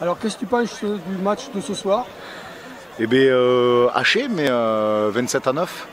Alors qu'est-ce que tu penses du match de ce soir? Eh bien, euh, haché, mais 27 à 9.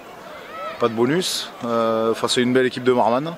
Pas de bonus. face à une belle équipe de Marman.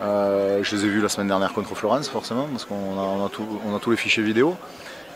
je les ai vus la semaine dernière contre Florence, forcément, parce qu'on a, tous les fichiers vidéo.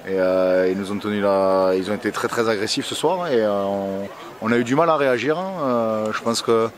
Et ils ont été très très agressifs ce soir et on, a eu du mal à réagir. Hein. je pense que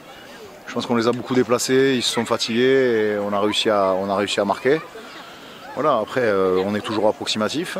je pense qu'on les a beaucoup déplacés, ils se sont fatigués et on a réussi à marquer. Voilà, après euh, on est toujours approximatif.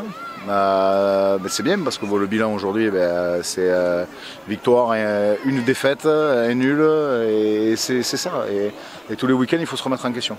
Euh, c'est bien parce que le bilan aujourd'hui ben, c'est euh, victoire, et, une défaite, un nul et c'est ça. Et, tous les week-ends il faut se remettre en question.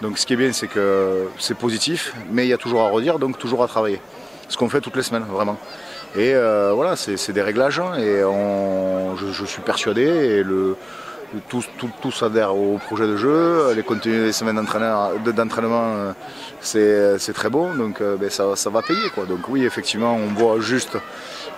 Donc ce qui est bien c'est que c'est positif, mais il y a toujours à redire, donc toujours à travailler. Ce qu'on fait toutes les semaines, vraiment. Et voilà, c'est des réglages et je, je, suis persuadé et le, tous, adhèrent au projet de jeu. Les contenus des semaines d'entraînement, euh, c'est très bon, donc euh, ben, ça, va payer. Donc oui, effectivement, on voit juste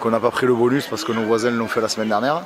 qu'on n'a pas pris le bonus parce que nos voisins l'ont fait la semaine dernière.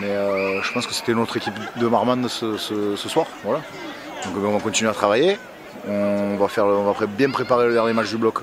Mais euh, je pense que c'était notre équipe de Marman ce, soir. Donc ben, on va continuer à travailler. On va, bien préparer le dernier match du bloc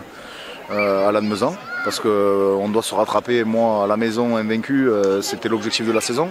à l'Anne-Mezan parce qu'on doit se rattraper. Moi, à la maison, invaincu, c'était l'objectif de la saison.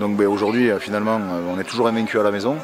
Donc ben, aujourd'hui, euh, finalement, euh, on est toujours invaincu à la maison.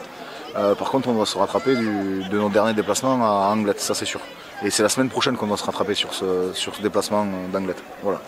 Euh, par contre, on doit se rattraper de nos derniers déplacements à Anglette, ça c'est sûr. Et c'est la semaine prochaine qu'on doit se rattraper sur ce, sur ce déplacement d'Anglette. Voilà.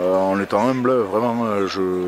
en étant humble, vraiment,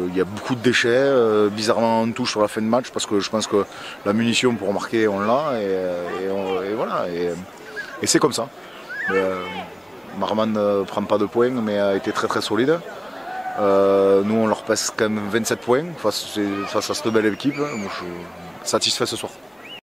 il y a beaucoup de déchets. bizarrement, on touche sur la fin de match parce que je pense que la munition pour marquer, on l'a. Et, voilà. Et, c'est comme ça. Marman ne prend pas de points, mais a été très très solide. Euh, nous, on leur passe quand même 27 points face, à cette belle équipe. Moi, je suis satisfait ce soir.